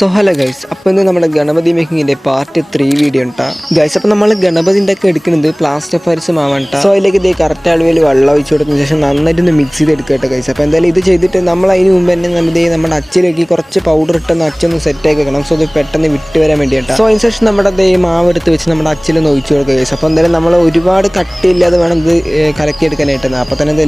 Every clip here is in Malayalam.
സോ ഹലോ ഗൈസ് അപ്പോൾ ഇന്ന് നമ്മുടെ ഗണപതി മേക്കിങ്ങിന്റെ പാർട്ട് ത്രീ വീഡിയോ ഉണ്ടാ ഗൈസ് അപ്പോൾ നമ്മൾ ഗണപതിന്റെ ഒക്കെ എടുക്കുന്നത് പ്ലാസ്റ്റർ പാരിസ് മാവണ്ട സോ അതിലേക്ക് ഇതേ കറക്റ്റ് അളവിൽ വെള്ളം ഒഴിച്ചു കൊടുത്തതിന് ശേഷം നന്നായിട്ട് ഒന്ന് മിക്സ് ചെയ്ത് എടുക്കട്ടെ ഗൈസ് അപ്പോൾ എന്തായാലും ഇത് ചെയ്തിട്ട് നമ്മൾ അതിന് മുമ്പ് തന്നെ നമ്മുടെ നമ്മുടെ അച്ചിലേക്ക് കുറച്ച് പൗഡർ ഇട്ടൊന്ന് സെറ്റ് ആക്കി വെക്കണം. സോ അത് പെട്ടെന്ന് വിട്ട് വരാൻ വേണ്ടിയിട്ടാണ് സോ അതിന് ശേഷം നമ്മുടെ ദേ മാവ് എടുത്ത് വെച്ച് നമ്മുടെ അച്ചിലൊന്ന് ഒഴിച്ചു കൊടുക്കുക ഗൈസ് അപ്പോൾ എന്തായാലും നമ്മൾ ഒരുപാട് കട്ടിയില്ലാതെ വേണം ഇത് ഏഹ്, കലക്കി എടുക്കാനായിട്ട് അപ്പോൾ തന്നെ ഇത്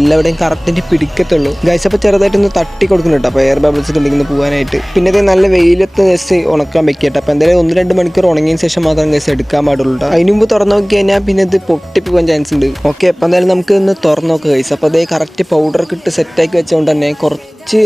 എല്ലാവരുടെയും കറക്റ്റിന്റെ പിടിക്കത്തുള്ളൂ. ഗൈസ് അപ്പോൾ ചെറുതായിട്ടൊന്ന് തട്ടി കൊടുക്കുന്നുണ്ട് അപ്പോൾ എയർ ബബിൾസ് ഉണ്ടെങ്കിൽ പോകാനായിട്ട് പിന്നെ നല്ല വെയിലത്ത് ജസ്റ്റ് ഉണക്കാൻ വെക്കട്ടെ. അപ്പോൾ എന്തായാലും ഒന്ന് രണ്ട് മണിക്കൂർ ഉണങ്ങിയതിന് ശേഷം മാത്രം ഗസ് എടുക്കാൻ പാടുള്ളൂ. അതിന് മുമ്പ് തുറന്നു നോക്കി കഴിഞ്ഞാൽ പിന്നെ ഇത് പൊട്ടിപ്പോകാൻ ചാൻസ് ഉണ്ട്. ഓക്കെ അപ്പോൾ എന്തായാലും നമുക്ക് ഇന്ന് തുറന്നു നോക്കുക ഗൈസ് അപ്പോൾ അതേ കറക്റ്റ് പൗഡർ കിട്ട് സെറ്റാക്കി വെച്ചുകൊണ്ട് തന്നെ കുറച്ച്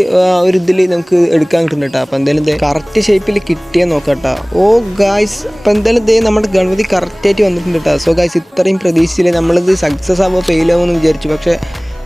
ഒരു ഇതിൽ നമുക്ക് എടുക്കാൻ കിട്ടുന്നുണ്ട് കേട്ടോ അപ്പോൾ എന്തായാലും കറക്റ്റ് ഷേപ്പിൽ കിട്ടിയാൽ നോക്കട്ടോ ഓ ഗായ്സ് അപ്പോൾ എന്തായാലും ഇതേ നമ്മുടെ ഗണപതി കറക്റ്റായിട്ട് വന്നിട്ടുണ്ട് കേട്ടോ സോ ഗായ്സ് ഇത്രയും പ്രതീക്ഷിച്ചില്ല നമ്മളിത് സക്സസ് ആവുമോ ഫെയിൽ ആവുമെന്ന് വിചാരിച്ചു. പക്ഷേ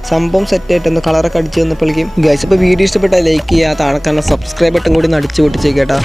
സംഭവം സെറ്റായിട്ട് ഒന്ന് കളറൊക്കെ അടിച്ച് വന്നപ്പോഴേക്കും ഗൈസ് ഇപ്പോൾ വീഡിയോ ഇഷ്ടപ്പെട്ടാൽ ലൈക്ക് ചെയ്യുക താഴെ കാരണം സബ്സ്ക്രൈബ് ബട്ടൺ കൂടി ഒന്ന് അടിച്ചു പൊട്ടിച്ചേക്കേട്ടാ